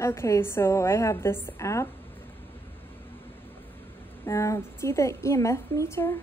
Okay, so I have this app. Now, see the EMF meter?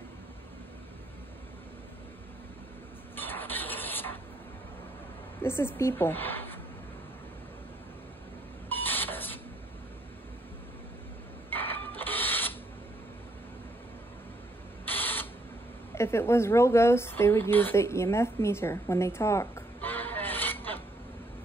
This is people. If it was real ghosts, they would use the EMF meter when they talk.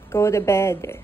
Go to bed.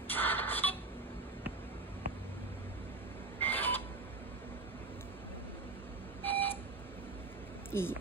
Eat.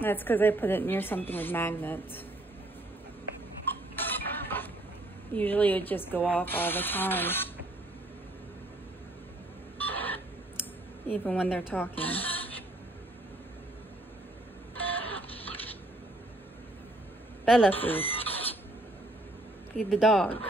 That's because I put it near something with magnets. Usually it would just go off all the time. Even when they're talking. Bella food. Feed the dog.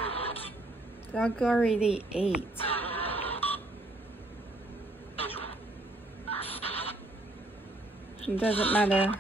Dog already ate. It doesn't matter.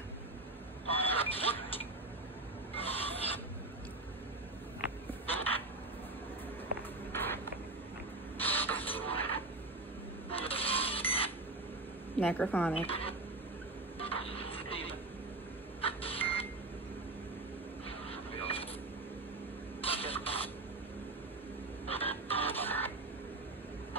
Necrophonic.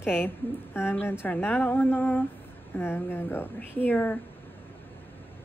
Okay, I'm gonna turn that on off, and then I'm gonna go over here,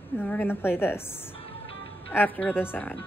and then we're gonna play this after this ad.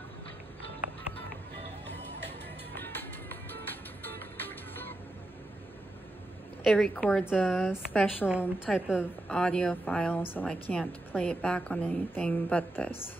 It records a special type of audio file, so I can't play it back on anything but this.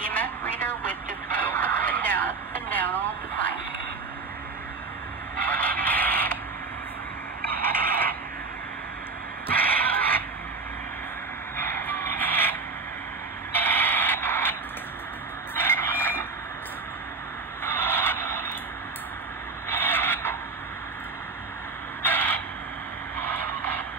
EMF reader with just up and down, up and down all the time.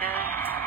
later.